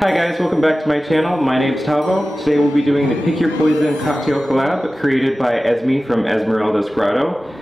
Hi guys, welcome back to my channel. My name's Tavo. Today we'll be doing the Pick Your Poison cocktail collab created by Esme from Esmeralda's Grotto.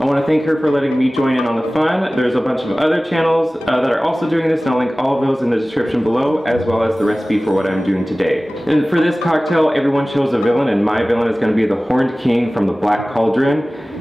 I want to thank her for letting me join in on the fun. There's a bunch of other channels uh, that are also doing this and I'll link all of those in the description below as well as the recipe for what I'm doing today. And for this cocktail, everyone chose a villain and my villain is going to be the Horned King from the Black Cauldron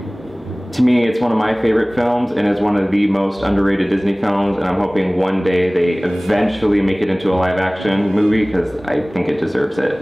to me, it's one of my favorite films and is one of the most underrated Disney films. And I'm hoping one day they eventually make it into a live action movie because I think it deserves it.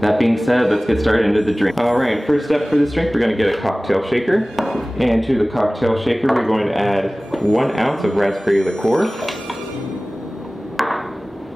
That being said, let's get started into the drink. All right, first step for this drink, we're gonna get a cocktail shaker. And to the cocktail shaker, we're going to add one ounce of raspberry liqueur,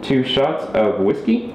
two shots of whiskey,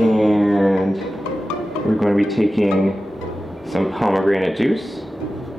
and we're going to be taking some pomegranate juice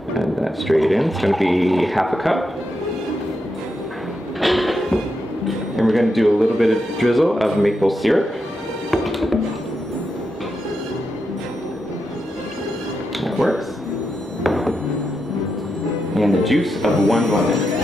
and that straight in. It's going to be half a cup. And we're going to do a little bit of drizzle of maple syrup. That works. And the juice of one lemon.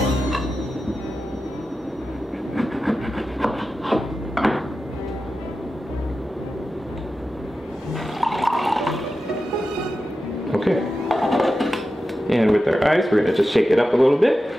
And with our ice, we're gonna just shake it up a little bit.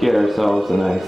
Get ourselves a nice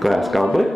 glass goblet.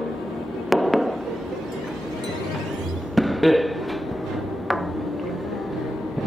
It.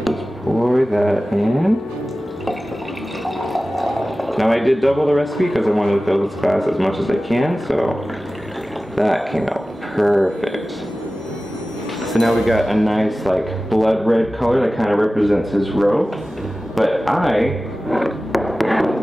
Just pour that in. Now I did double the recipe because I wanted to fill this glass as much as I can, so that came out perfect. So now we got a nice like blood red color that kind of represents his robe. But I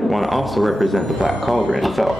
want to also represent the black cauldron itself.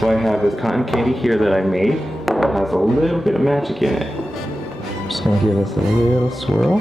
So I have this cotton candy here that I made that has a little bit of magic in it. I'm just going to give this a little swirl.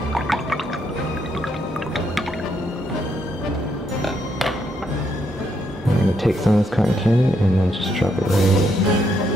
I'm going to take some of this cotton candy and then just drop it right in.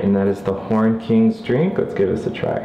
Right, and that is the Horn King's drink. Let's give this a try.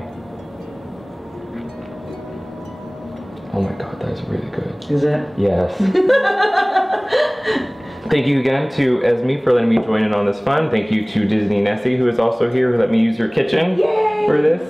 Oh my god, that is really good. Is it? Yes. Thank you again to Esme for letting me join in on this fun. Thank you to Disney Nessi, who is also here, who let me use your kitchen Yay! for this.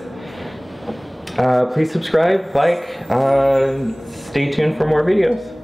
Uh, please subscribe, like, uh, stay tuned for more videos.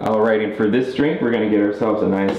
Alright, and for this drink, we're gonna get ourselves a nice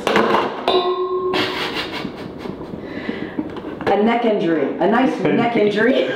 A neck injury. A nice neck injury.